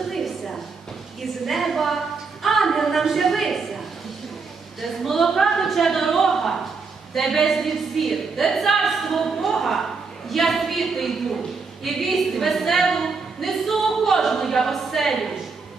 голос розстелився. Із неба ангел нам з'явився. Де з молока тече дорога, де безліч зір, де царство Бога, я світи йду, і вість веселу несу у кожну я оселю.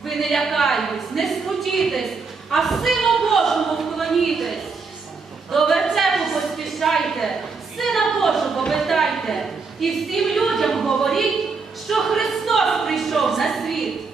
Ви не лякайтесь, не скрутітесь, а в силу Божому вклонітесь. До вертепу поспішайте, Сина Божого питайте, і всім людям говоріть, що Христос прийшов на світ.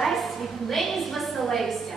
Весь світ нині звеселився,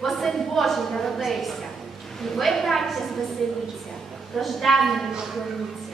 бо син Божий народився. І ви, браття, звеселіться, рожденному поклоніться.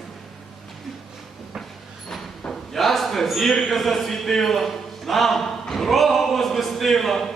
Ясна зірка засвітила, нам дорогу возвестила,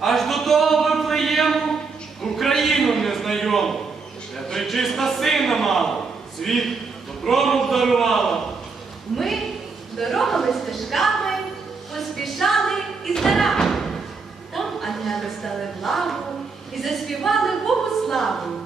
аж до того Вифлеєму в Україну незнайому, де причиста сина мала, світ добром обдарувала. Ми дорогами стежками поспішали із дарами. Ангели стали в лаву і заспівали Богу славу.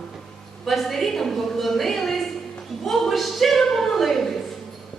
Пастирі там поклонились, Богу щиро помолились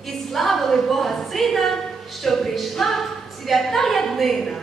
і славили Бога Сина, що прийшла свята яднина.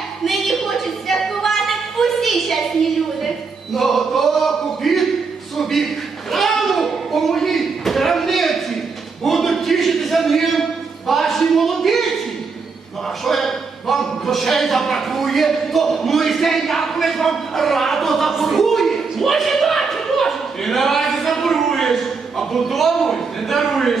Грошей забракує, то Моїсей Яковлевич вам радо заборує. Може дати, може. Ти наразі заборуєш, а дому не даруєш.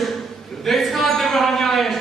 Людей з хати виганяєш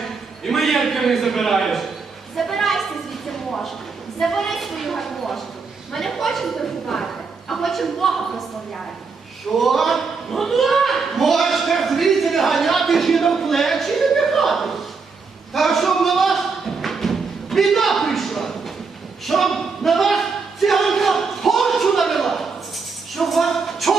і маєтки не забираєш. Забирайся звідси мошку, забери свою гарможку. Ми не хочемо торгувати, а хочемо Бога прославляти. Що? Ну да.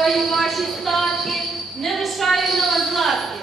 Збираю ваші статки, не лишаю на вас озладки.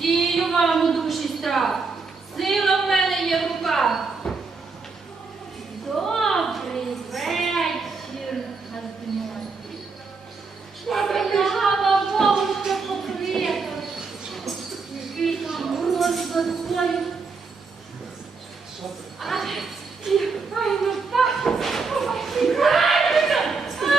Сію вам у душі страх. Сила в мене є в руках.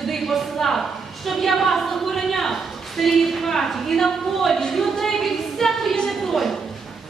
Сюди послав, щоб я вас охороняв, в селі в хаті і на полі, людей від всякої недолі.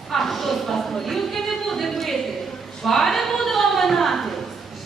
А хто з вас горілки не буде пити, пари буде оминати,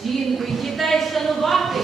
жінку і дітей шанувати,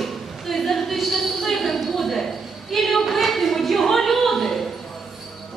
той завжди щасливим буде, і любитимуть його люди.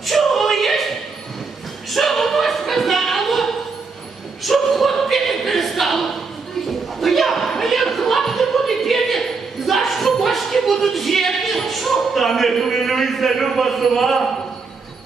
Чуєш? Що воно сказало? Щоб ход пити перестало. А я, а я хлоп не буду пити, за що башки будуть жити? Що? Та не хвилюйся.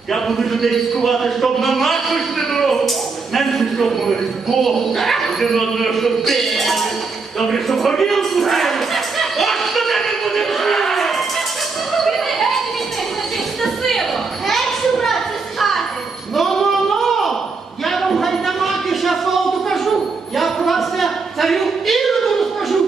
Я буду людей скувати, щоб на нашу йшли дорогу. Менше, щоб молились Богу, один одного, щоб ти. Добре, щоб горілку пили. Ось що не буде жити. Піди геть від них, нечиста сила. Геть, братце, з хати. Ну, ну, ну! Я вам гайдамаки ще слово докажу. Я про вас все царю Іроду розкажу.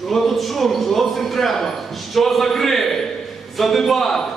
Чого тут шум? Чого всім треба? Що за крик? За дебати?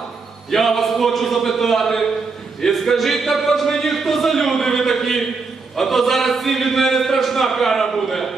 Я вас хочу запитати. І скажіть також мені, хто за люди ви такі, а то зараз всім від мене страшна кара буде.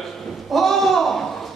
О,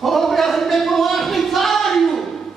о, я неповажний царю!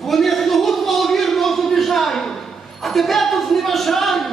Вони слугу твого вірного зобіжають, а тебе тут зневажають.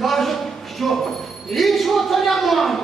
Кажуть, що іншого царя мають.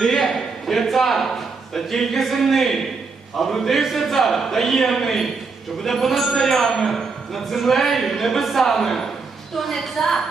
Ти є цар, та тільки земний, а вродився цар таємний, що буде понад царями, над землею і небесами. Хто не цар,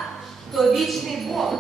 то вічний Бог,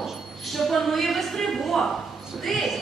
що панує без тривог. Ти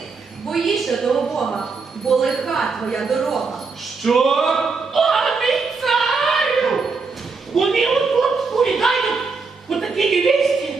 боїшся того Бога, бо лиха твоя дорога. Що? О, мій царю! Вони отут повідають по такій невісті,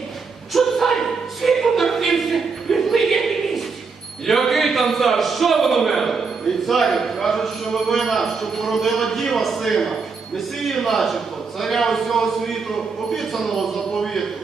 що цар світу народився твоєї невісті. Який цар? Що воно в мене? І царю кажуть, що ви вина, що породила діва сина, Месію начебто, царя усього світу, обіцяного заповіту.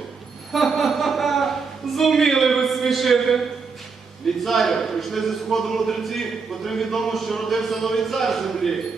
Ха-ха-ха! Зуміли ви смішити. Від царю прийшли зі сходу мудреці, котрим відомо, що родився новий цар землі.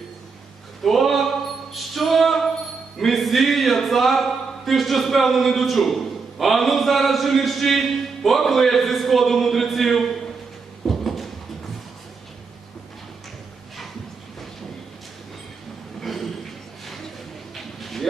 Хто? Що? Месія, цар? Ти щось певно не дочув. А ну зараз же мерщій, поклич зі сходу мудреців.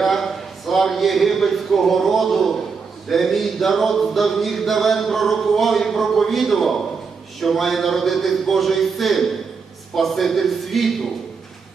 Я цар єгипетського роду, де мій народ з давніх давен пророкував і проповідував, що має народитись Божий син, Спаситель світу.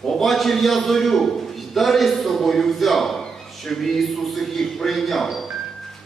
Побачив я зорю, й дари з собою взяв, щоб Ісус їх прийняв.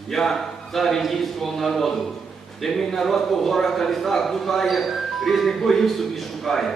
Я цар індійського народу. де мій народ по горах та лісах блукає, різних богів собі шукає.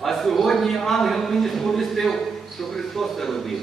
А сьогодні ангел мені сповістив, що Христос це родив.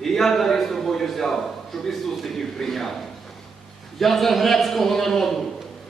І я дари з собою взяв, щоб Ісус їх прийняв. Я це грецького народу,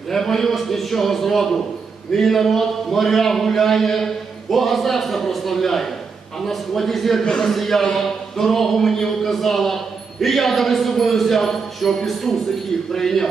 не боюсь нічого зроду. Мій народ моря гуляє, Бога Зевса прославляє. А на сході зірка засіяла, дорогу мені указала. І я дари з собою взяв, щоб Ісус їх прийняв.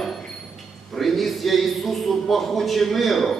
Приніс я Ісусу пахуче миро,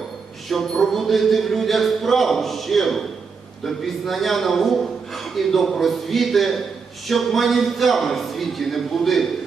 щоб пробудити в людях справу щиру, до пізнання наук і до просвіти, щоб манівцями в світі не блудити.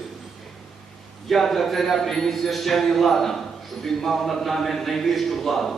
Я для царя приніс священний ладан, щоб він мав над нами найвищу владу.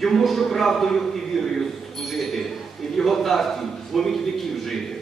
Йому ж правдою і вірою служити, і в його царстві зломить віків жити.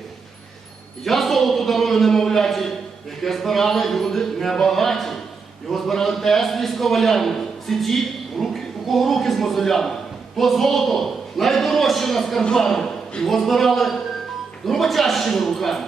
Я золото дарую немовляті, яке збирали люди небагаті. Його збирали теж військовалями, всі ті, руки, у кого руки з мозолями. То золото найдорожче на скарбами. Його збирали роботящими руками.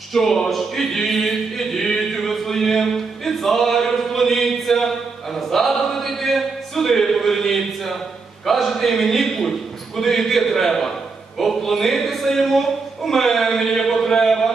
Що ж, ідіть, ідіть у Вифлеєм, і царю вклоніться, а назад будете сюди поверніться. Кажете і мені путь, куди йти треба, бо вклонитися йому у мене є потреба.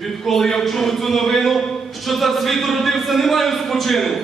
Відколи я вчув цю новину, що цар світу родився, не маю спочину.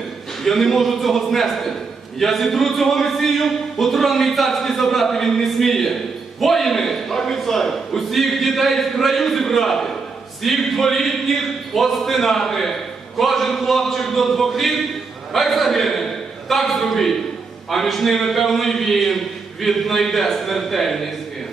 Я не можу цього знести. Я зітру цього месію, бо трон мій царський забрати він не сміє. Воїни, Так, мій царю. усіх дітей в краю зібрати, всіх дволітніх постинати. Кожен хлопчик до двох літ хай загине. Так зробіть. А між ними, певно, й він віднайде смертельний згин.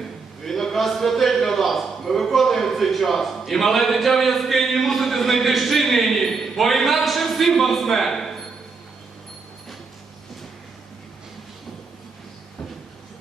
Він наказ святий для нас. Ми виконуємо цей час. І мале дитя в яскині мусите знайти ще нині, бо інакше всім вам смерть.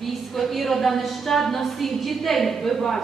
Військо Ірода нещадно всіх дітей вбиває,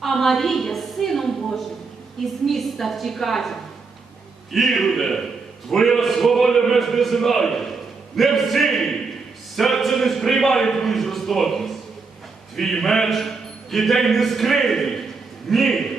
а Марія з сином Божим із міста втікає. Іруде, твоя свобода меж не знає, не в силі, серце не сприймає твою жорстокість. Твій меч дітей не скривить, ні,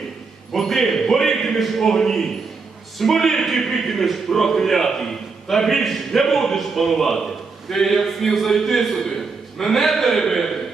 бо ти горітимеш огні, смолівки питимеш проклятий, та більш не будеш панувати. Ти як смів зайти сюди, мене перебити.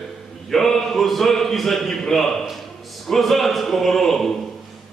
Я козак із Дніпра, з козацького роду.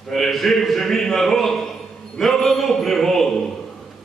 Пережив вже мій народ не одну пригоду.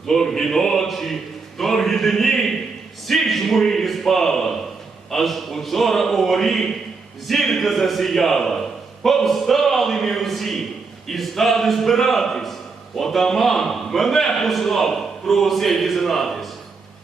Довгі ночі, довгі дні, січ могилі спала. Аж учора у горі зірка засіяла. Повстали ми усі і стали збиратись. Отаман мене послав про усе дізнатись.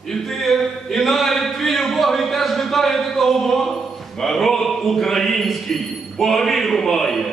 І ти, і навіть твій убогий теж вітаєте того Бога. Народ український Боговіру має,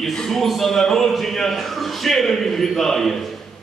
Ісуса народження щиро він вітає,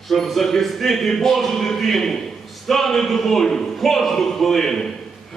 щоб захистити Божу дитину, стане до бою в кожну хвилину.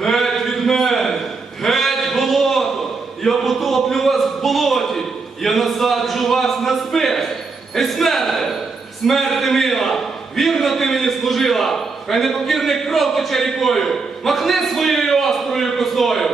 Геть від мене, геть болото, я потоплю вас в болоті, я насаджу вас на спис. Ей, смерте, смерти мила, вірно ти мені служила, хай непокірний кров тече рікою, махни своєю острою косою.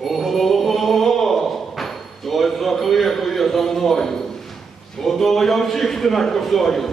Ого! Хтось закликує за мною. Готово я всіх стинать косою.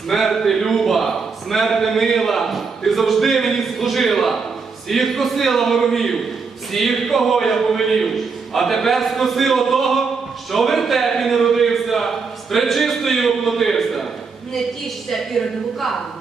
Смерти люба, смерти мила, ти завжди мені служила, всіх косила ворогів, всіх, кого я повелів, а тепер скосило того, що в вертепі не родився, з пречистою оплотився. Не тішся, Іроди лукавий.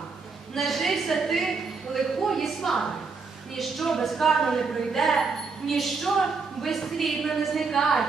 Нажився ти лихої слави. Ніщо безкарно не пройде, ніщо безслідно не зникає.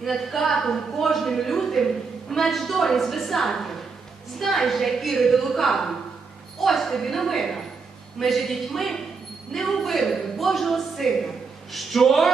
І над катом кожним лютим меч долі звисає. Знай же, Іроди лукавий, ось тобі новина. Ми же дітьми не убили Божого сина. Що?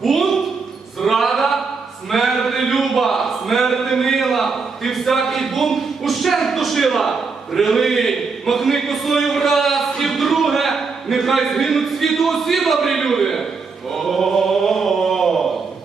Бунт? Зрада? Смерти люба, смерти мила, ти всякий бунт ущент душила. Прилинь, махни косою враз і вдруге, нехай згинуть світу усі добрі люди. Ого!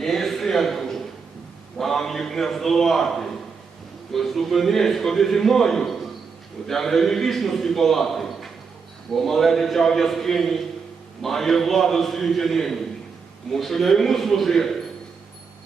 Ні, синку, нам їх не здолати. Тож зупинись, ходи зі мною, у темряві вічності палати. Бо мале дитя в яскині має владу в світі нині. Мушу я йому служити.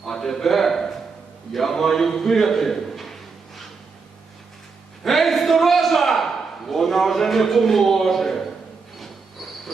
А тебе я маю вбити. Не поможе.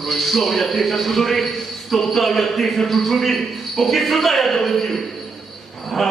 Пройшов я тисячу доріг, стоптав я тисячу чумів, поки сюди я долетів. А,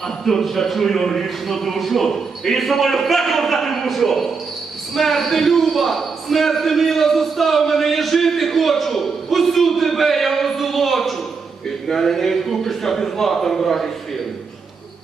а тут же чую грішну душу, і собою в пекло взяти мушу. Смерти люба, смерти мила, зостав мене, я жити хочу. Усю тебе я озолочу. Від мене не відкупишся ти златом, вражий син.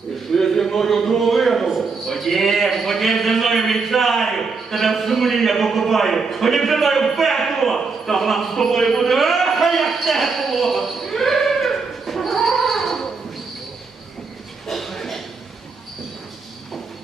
Пішли зі мною в домовину. Ходім, ходім зі мною вінчаю, тебе в землі я покупаю. Ходім зі мною в пекло, там нам з тобою буде, ах, як тепло.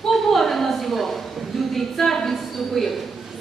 Поборено зло, лютий цар відступив,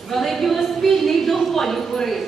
великий оспільний до волі порив.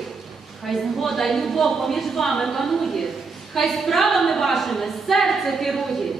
Хай згода й любов поміж вами панує, хай справами вашими серце керує,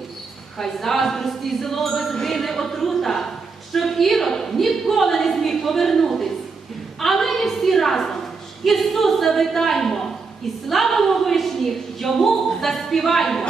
хай заздрості й злоби згине отрута, щоб ірод ніколи не зміг повернутись. А нині всі разом Ісуса витаймо і славимо вишніх йому заспіваймо.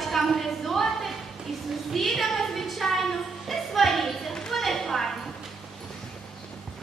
Батькам гризоти, і сусідами, звичайно, не сваріться, бо не файно.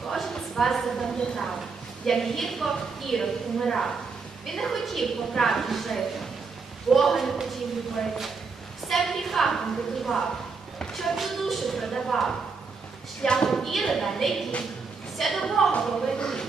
Кожен з вас запам'ятав, як гірко Ірод умирав. Він не хотів по жити, Бога не хотів любити, все в гріхах будував, чорну душу продавав. Шляхом Ірода не йдіть, все до Бога поверніть.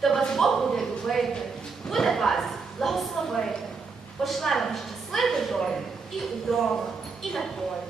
То вас Бог буде любити, буде вас благословити, пошле вам щасливу долю і удома, і на полі.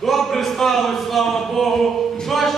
Добре сталося, слава Богу. Що ж,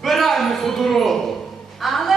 збираємось у дорогу. Але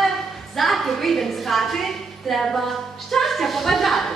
заки вийдемо з хати, треба щастя побажати.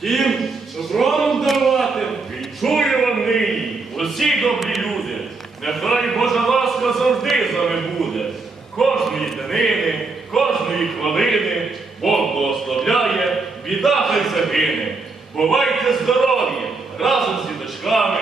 Тім, добро нам дарувати. Відчую вам нині, усі добрі люди, нехай Божа ласка завжди з вами буде. Кожної днини, кожної хвилини Бог благословляє, біда хай загине. Бувайте здорові разом з діточками,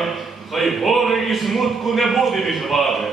хай горе і смутку не буде між вами.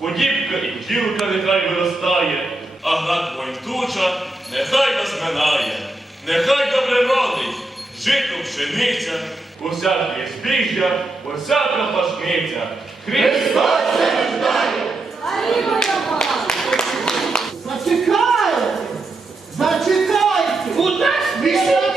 Подібка і бджілка нехай виростає, а град туча нехай нас минає. Нехай добре родить, жито пшениця, усяке збіжжя, усяка пашниця. Христос! Зачекайте! Зачекайте! Куда Ви ж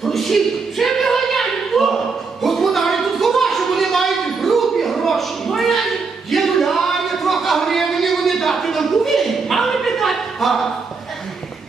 просіть! Вже виганяю, Господарі тут гроші, вони мають грубі гроші! Виганяю. Є нуля, трохи гривень, вони дати нам повинні! Мали би дати. А,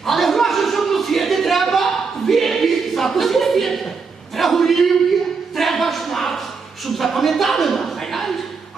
але гроші, щоб носити, треба випити, закусити. Треба горілки, треба шнапс, щоб запам'ятали нас.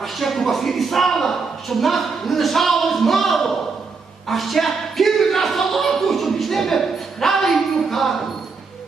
А ще кубаси і сала, щоб нас не лишалось мало. А ще піввідра солодку, щоб пішли ми вкрали її в хату.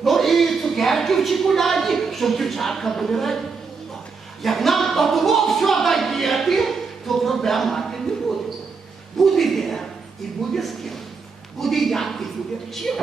Ну і цукерки в чоколяді, щоб дівчатка були раді. Як нам того все даєте, то проблем мати не буде. Буде де і буде з ким. Буде як і буде чим.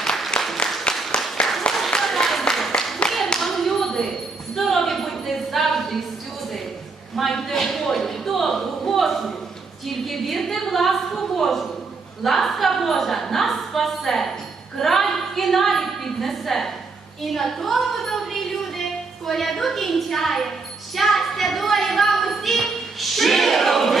5 aer, 6, 2, va auzi? Și români!